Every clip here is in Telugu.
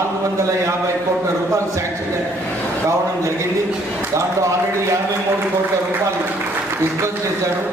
నాలుగు వందల యాభై కోట్ల రూపాయలు శాంక్షన్ కావడం జరిగింది. దాంట్లో ఆల్రెడీ యాభై మూడు కోట్ల రూపాయలు డిస్కస్ చేశారు.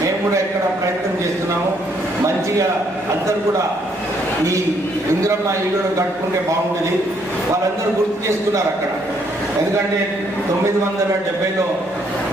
మేము కూడా ఇక్కడ ప్రయత్నం చేస్తున్నాము. మంచిగా అందరూ కూడా ఈ ఇంద్రమ్మ ఈడు కట్టుకుంటే బాగుంటుంది. వాళ్ళందరూ గుర్తు చేసుకున్నారు అక్కడ. ఎందుకంటే తొమ్మిది వందల డెబ్బైలో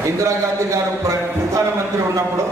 ఇందిరాగాంధీ గారు ప్రధానమంత్రి ఉన్నప్పుడు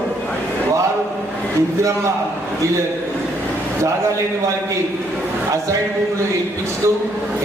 వారు ఇందిరమ్మ ఇల్లు జాగా లేని వారికి అసైన్మెంట్లు భూములు ఇప్పిస్తూ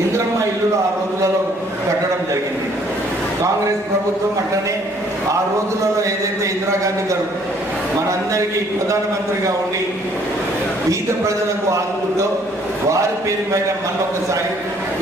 ఇంద్రమ్మ ఇల్లులు ఆ రోజులలో కట్టడం జరిగింది. కాంగ్రెస్ ప్రభుత్వం అట్లనే ఆ రోజులలో ఏదైతే ఇందిరాగాంధీ గారు మనందరికీ ప్రధానమంత్రిగా ఉండి బీద ప్రజలకు ఆదుకుంటూ వారి పేరు పైన మళ్ళొకసారి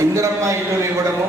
ఇందిరమ్మ ఇల్లులు ఇవ్వడము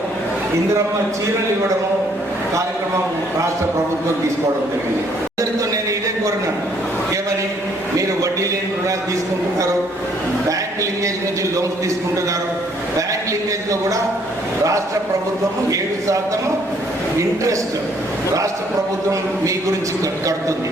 ఇందిరమ్మ చీరలు ఇవ్వడము కార్యక్రమం రాష్ట్ర ప్రభుత్వం తీసుకోవడం జరిగింది అందరితో నేను ఇదే కోరినాను ఏమని మీరు వడ్డీ లేని రుణాలు తీసుకుంటున్నారు బ్యాంక్ లింకేజ్ నుంచి లోన్స్ తీసుకుంటున్నారు బ్యాంక్ లింకేజ్లో కూడా రాష్ట్ర ప్రభుత్వము ఏడు శాతము ఇంట్రెస్ట్ రాష్ట్ర ప్రభుత్వం మీ గురించి కడుతుంది.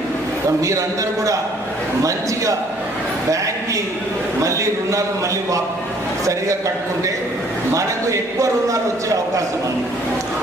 మీరందరూ కూడా మంచిగా బ్యాంక్కి మళ్ళీ రుణాలు మళ్ళీ వా- సరిగా కట్టుకుంటే మనకు ఎక్కువ రుణాలు వచ్చే అవకాశం ఉంది.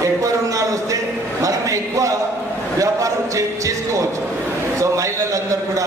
ఎక్కువ రుణాలు వస్తే మనం ఎక్కువ వ్యాపారం చే- చేసుకోవచ్చు. సో మహిళలందరూ కూడా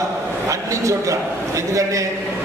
అన్ని చోట్ల. ఎందుకంటే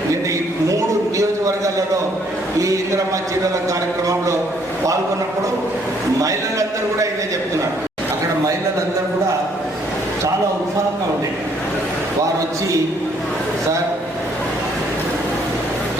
నిన్న ఈ మూడు నియోజకవర్గాలలో ఈ ఇందిరమ్మ చీరల కార్యక్రమంలో పాల్గొన్నప్పుడు మహిళలందరూ కూడా ఇదే చెప్తున్నారు. అక్కడ మహిళలందరూ కూడా చాలా ఉత్సాహంగా ఉండే. వారు వచ్చి సార్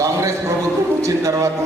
కాంగ్రెస్ ప్రభుత్వం వచ్చిన తర్వాత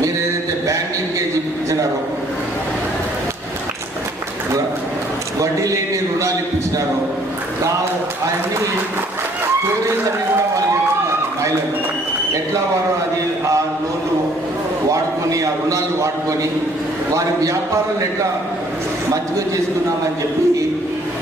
మీరు ఏదైతే బ్యాంకింగ్ కేజీ ఇచ్చినారో వడ్డీ లేని రుణాలు ఇప్పించినారో దా- స్టోరీస్ అన్ని కూడా వాళ్ళు చెప్తున్నారు మహిళలు ఎట్లా వారు అది ఆ లోన్లు వాడుకొని ఆ రుణాలు వాడుకొని వారి వ్యాపారాలు ఎట్లా మంచిగా చేసుకున్నామని చెప్పి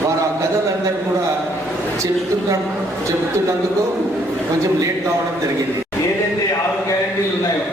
వారు ఆ కథలందరూ కూడా చెప్తున్న చెప్తున్నందుకు కొంచెం లేట్ కావడం జరిగింది. ఏదైతే ఆరు గ్యారంటీలు ఉన్నాయో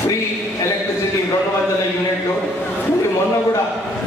ఫ్రీ ఎలక్ట్రిసిటీ రెండు వందల యూనిట్లు మొన్న కూడా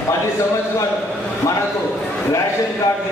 పది సంవత్సరాలు మనకు రేషన్ కార్డు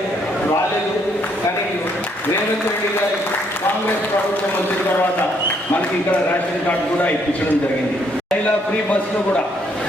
రాలేదు. కానీ రేవంత్ రెడ్డి గారి కాంగ్రెస్ ప్రభుత్వం వచ్చిన తర్వాత మనకి ఇక్కడ రేషన్ కార్డు కూడా ఇప్పించడం జరిగింది. మహిళా ఫ్రీ బస్సులు కూడా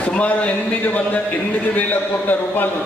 సుమారు ఎనిమిది వంద ఎనిమిది వేల కోట్ల రూపాయలు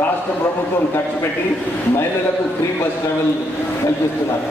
రాష్ట్ర ప్రభుత్వం ఖర్చు పెట్టి మహిళలకు ఫ్రీ బస్ ట్రావెల్ కల్పిస్తున్నారు.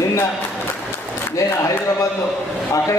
నిన్న నేను హైదరాబాద్లో అక్కడ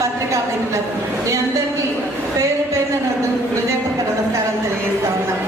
పత్రికా మిత్రులకు మీ అందరికీ పేరు పేరున రెండు హృదయపూర్వక నమస్కారాలు తెలియజేస్తా ఉన్నాం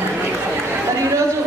మరి ఈరోజు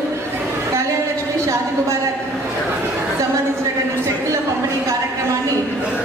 కళ్యాణ లక్ష్మి షాది ముబారక్ సంబంధించినటువంటి శక్తుల పంపిణీ కార్యక్రమాన్ని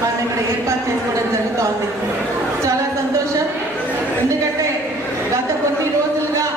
మనం ఇక్కడ ఏర్పాటు చేసుకోవడం జరుగుతోంది చాలా సంతోషం ఎందుకంటే గత కొన్ని రోజులుగా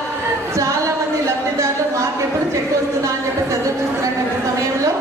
చాలా మంది లబ్ధిదారులు మాకు ఎప్పుడు చెక్ వస్తుందా అని చెప్పి ఎదురు చూస్తున్నటువంటి సమయంలో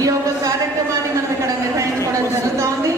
ఈ యొక్క కార్యక్రమాన్ని మనం ఇక్కడ నిర్వహించుకోవడం జరుగుతోంది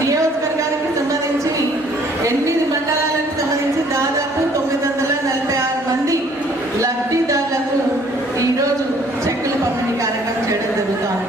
నియోజకవర్గానికి సంబంధించి ఎనిమిది మండలాలకు సంబంధించి దాదాపు తొమ్మిది వందల నలభై ఆరు మంది లబ్ధిదారులకు ఈరోజు చెక్కుల పంపిణీ కార్యక్రమం చేయడం జరుగుతోంది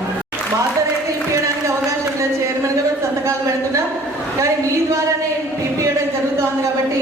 మాతరైతే ఇప్పించడానికి అవకాశం లేదు చైర్మన్గా కూడా సంతకాలు పెడుతున్నాం కానీ మీ ద్వారానే ఇప్పించడం జరుగుతోంది కాబట్టి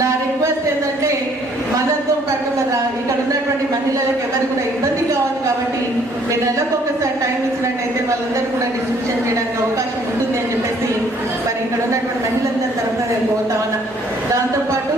నా రిక్వెస్ట్ ఏంటంటే మనతో పాటు కదా ఇక్కడ ఉన్నటువంటి మహిళలకు ఎవరు కూడా ఇబ్బంది కావద్దు కాబట్టి మీరు నెలకు ఒకసారి టైం ఇచ్చినట్టయితే వాళ్ళందరూ కూడా డిస్ట్రిబ్యూషన్ చేయడానికి అవకాశం ఉంటుంది అని చెప్పేసి మరి ఇక్కడ ఉన్నటువంటి మహిళలందరి తరఫున నేను పోతా ఉన్నా. దాంతోపాటు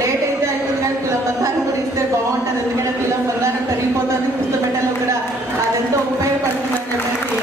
లేట్ అయితే అయిపోయింది కానీ పిల్లల బంగారం కూడా ఇస్తే బాగుంటుంది. ఎందుకంటే పిల్లల బంగారం పెరిగిపోతుంది పుస్తపెట్టలో కూడా అదెంతో ఉపయోగపడుతుందని చెప్పేసి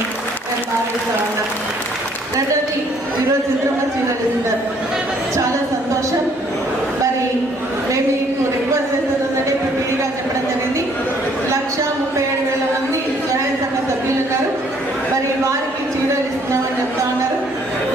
నేను భావిస్తా ఉన్నా. రెండోది ఈరోజు ఇంద్రమ్మ చీరలు చాలా సంతోషం. మేము మీకు రిక్వెస్ట్ చేస్తున్నది ఇప్పుడు మీడిగా చెప్పడం జరిగింది. లక్ష ముప్పై ఏడు వేల మంది సహాయ సంఘ సభ్యులు ఉన్నారు. మరి వారికి చీరలు ఇస్తున్నామని చెప్తా ఉన్నారు.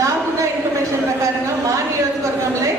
నాకున్న ఇన్ఫర్మేషన్ ప్రకారంగా మా నియోజకవర్గంలో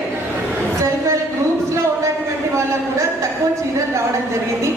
సెల్ఫ్ హెల్ప్ గ్రూప్స్లో ఉన్నటువంటి వాళ్ళకు కూడా తక్కువ చీరలు రావడం జరిగింది.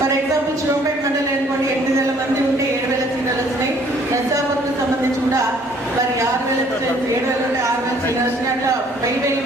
ఫర్ ఎగ్జాంపుల్ చిరంపేట మండలం అనుకోండి ఎనిమిది వేల మంది ఉంటే ఏడు వేల చీరలు వచ్చినాయి. నర్సాపూర్కు సంబంధించి కూడా మరి ఆరు వేల ఏడు వేల నుండి ఆరు వేల చీరలు వచ్చినాయి. అట్లా వెయ్యి వెయ్యి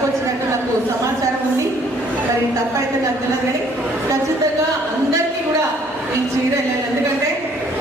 తప్పు వచ్చినట్టు నాకు సమాచారం ఉంది. మరి తప్ప అయితే నాకు తెలియదు కానీ ఖచ్చితంగా అందరికీ కూడా ఈ చీర వెళ్ళాలి. ఎందుకంటే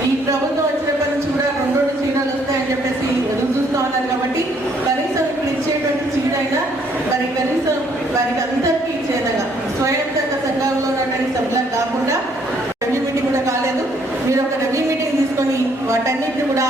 ఈ ప్రభుత్వం వచ్చినప్పటి నుంచి కూడా రెండు రెండు చీరలు వస్తాయని చెప్పేసి ఎదురు చూస్తూ ఉన్నారు కాబట్టి కనీసం ఇప్పుడు ఇచ్చేటువంటి చీర అయినా మరి కనీసం వారికి అందరికీ ఇచ్చేదగా స్వయం సంఘ సంఘంలో ఉన్నటువంటి సభ్యులకు కాకుండా రెవ్యూ మీటింగ్ కూడా కాలేదు. మీరు ఒక రెవ్యూ మీటింగ్ తీసుకొని వాటన్నిటిని కూడా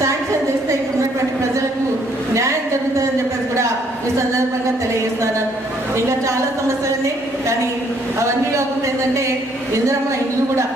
శాంక్షన్ చేస్తే ఇక్కడ ఉన్నటువంటి ప్రజలకు న్యాయం జరుగుతుందని చెప్పేసి కూడా ఈ సందర్భంగా తెలియజేస్తున్నాను. ఇంకా చాలా సమస్యలు ఉన్నాయి. కానీ అవన్నీ కాకుండా ఏంటంటే ఇందిరమ్మ ఇల్లు కూడా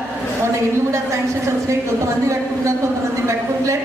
మన ఇల్లు కూడా శాంక్షన్స్ వచ్చినాయి. కొంతమంది కట్టుకుంటున్నారు కొంతమంది కట్టుకుంటలేదు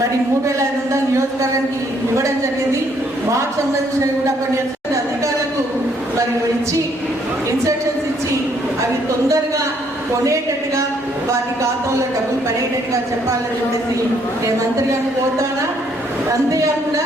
మరి మూడు వేల ఐదు వందల నియోజకవర్గానికి ఇవ్వడం జరిగింది. మాకు సంబంధించినవి కూడా కొన్ని అధికారులకు మరి ఇచ్చి ఇన్స్ట్రక్షన్స్ ఇచ్చి అవి తొందరగా కొనేటట్టుగా వారి ఖాతాలో డబ్బులు పడేటట్టుగా చెప్పాలని చెప్పేసి నేను మంత్రి గారిని కోరుతానా? అంతేకాకుండా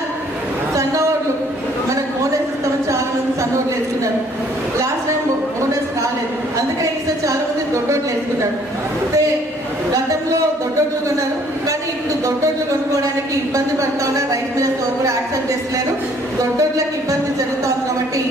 సన్నవాళ్ళు మన బోనస్ ఇస్తామని చాలా మంది సన్నోళ్ళు వేసుకున్నారు లాస్ట్ టైం బోనస్ రాలేదు. అందుకని ఈసారి చాలా మంది దొడ్డోట్లు వేసుకున్నారు. అయితే గతంలో దొడ్డోట్లు కొన్నారు కానీ ఇప్పుడు దొడ్డోట్లు కొనుక్కోవడానికి ఇబ్బంది పడతా ఉన్నా రైతు మీద కూడా యాక్సెప్ట్ చేస్తున్నారు దొడ్డోట్లకు ఇబ్బంది జరుగుతుంది కాబట్టి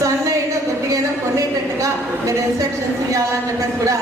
సన్న అయినా గట్టిగైనా కొనేటట్టుగా మీరు ఇన్స్ట్రక్షన్స్ ఇవ్వాలని చెప్పేసి కూడా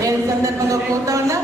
నేను సందర్భంగా కోరుతా ఉన్నా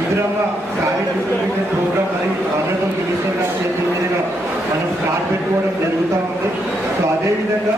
ఇందిరమ్మ శారీ డిస్ట్రిబ్యూషన్ ప్రోగ్రామ్ మరి ఆనరబుల్ మినిస్టర్ గారి చేతుల మీదుగా మనం స్టార్ట్ పెట్టుకోవడం జరుగుతూ ఉంది. సో అదేవిధంగా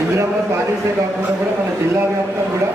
ఇందిరాబాద్ శారీసే కాకుండా కూడా మన జిల్లా వ్యాప్తంగా కూడా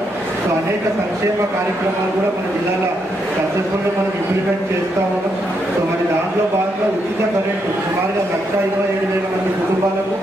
సో అనేక సంక్షేమ కార్యక్రమాలు కూడా మన జిల్లాలో సక్సెస్ఫుల్గా మనం ఇంప్లిమెంట్ చేస్తూ ఉన్నాం. సో మరి దాంట్లో భాగంగా ఉచిత కరెంటు సుమారుగా లక్ష ఇరవై ఏడు వేల మంది కుటుంబాలకు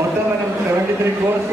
మొత్తం మనం సెవెంటీ త్రీ కోర్స్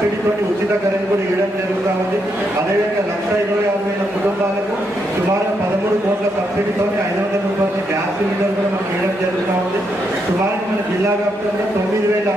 సబ్సిడీతో ఉచిత కరెంట్ కూడా ఇవ్వడం జరుగుతూ ఉంది. అదేవిధంగా లక్ష ఇరవై ఆరు వేల కుటుంబాలకు సుమారు పదమూడు కోట్ల సబ్సిడీతో ఐదు వందల రూపాయల గ్యాస్ సిలిండర్ కూడా మనం ఇవ్వడం జరుగుతూ ఉంది. సుమారు మన జిల్లా వ్యాప్తంగా తొమ్మిది వేల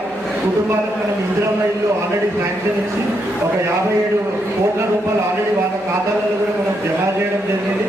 కుటుంబాలకు మనం ఇందిరమ్మ ఇల్లు ఆల్రెడీ శాంక్షన్ ఇచ్చి ఒక యాభై ఏడు కోట్ల రూపాయలు ఆల్రెడీ వాళ్ళ ఖాతాలలో కూడా మనం జమ చేయడం జరిగింది.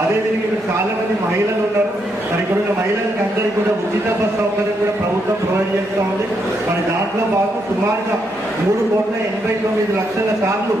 అదేవిధంగా ఇక్కడ చాలా మంది మహిళలు ఉన్నారు. మరి ఇక్కడ ఉన్న మహిళలకు అందరికీ కూడా ఉచిత బస్ సౌకర్యం కూడా ప్రభుత్వం ప్రొవైడ్ చేస్తూ ఉంది. మరి దాంట్లో మాకు సుమారుగా మూడు కోట్ల ఎనభై తొమ్మిది లక్షల సార్లు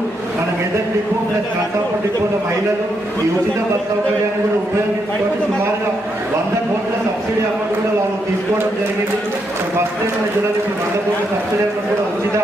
మెదక్ డిపో ప్లస్ నర్సాపూర్ డిపోల మహిళలు ఈ ఉచిత బస్ సౌకర్యాన్ని కూడా ఉపయోగించుకొని సుమారుగా వంద కోట్ల సబ్సిడీ అమౌంట్ కూడా వాళ్ళు తీసుకోవడం జరిగింది. సో ఫస్ట్ టైం జిల్లాలో వంద కోట్ల సబ్సిడీ అమౌంట్ కూడా ఉచిత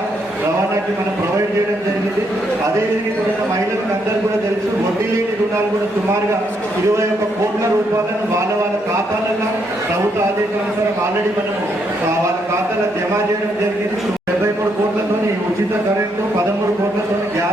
రవాణాకి మనం ప్రొవైడ్ చేయడం జరిగింది. అదేవిధంగా ఇక్కడ మహిళలకు అందరూ కూడా తెలుసు వడ్డీ లేని రుణాలు కూడా సుమారుగా ఇరవై ఒక్క కోట్ల రూపాయలను వాళ్ళ వాళ్ళ ఖాతాలలో ప్రభుత్వ ఆదేశానుసారం ఆల్రెడీ మనం వాళ్ళ ఖాతాలో జమ చేయడం జరిగింది. డెబ్బై మూడు కోట్లతో ఉచిత కరెంటు పదమూడు కోట్ల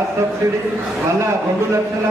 గ్యాస్ సబ్సిడీ మళ్ళా రెండు లక్షల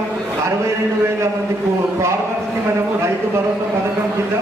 అరవై రెండు వేల మంది ఫార్మర్స్కి మనము రైతు భరోసా పథకం కింద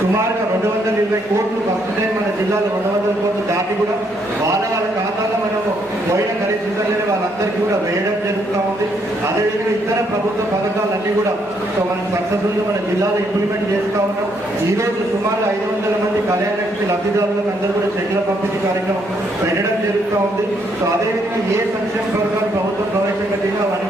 సుమారుగా రెండు వందల ఇరవై కోట్లు ఫస్ట్ టైం మన జిల్లాలో రెండు వందల కోట్లు దాటి కూడా వాళ్ళ వాళ్ళ ఖాతాలో మనము పోయిన ఖరీదు వాళ్ళందరికీ కూడా వేయడం జరుగుతూ ఉంది. అదేవిధంగా ఇతర ప్రభుత్వ పథకాలన్నీ కూడా మన మనం సక్సెస్ఫుల్గా మన జిల్లాలో ఇంప్లిమెంట్ చేస్తూ ఉన్నాం. ఈ రోజు సుమారు ఐదు వందల మంది కళ్యాణ లబ్ధిదారులకు అందరూ కూడా చెక్కుల పంపిణీ కార్యక్రమం పెట్టడం జరుగుతూ ఉంది. సో అదేవిధంగా ఏ సంక్షేమ పథకాలు ప్రభుత్వం ప్రవేశపెట్టినా అవన్నీ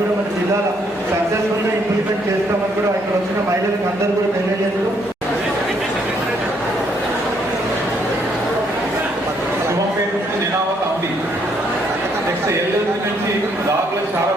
కూడా మన జిల్లాల సక్సెస్ఫుల్గా ఇంప్లిమెంట్ చేస్తామని కూడా ఇక్కడ వచ్చిన మహిళలకు అందరూ కూడా తెలియజేస్తూ నెక్స్ట్ ఎల్లుండి నుంచి రాగుల చాలా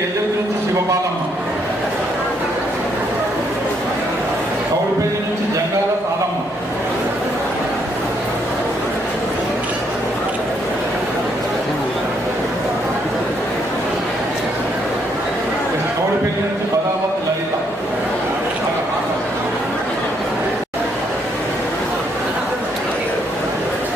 నెక్స్ట్ ఎల్లుండి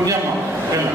పుణ్యమ్మ పిల్ల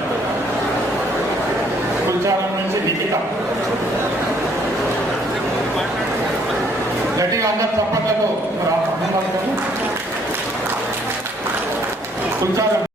కుల్చారం నుంచి నిఖిత. గట్టిగా అందరు చప్పట్లతో కుల్చారం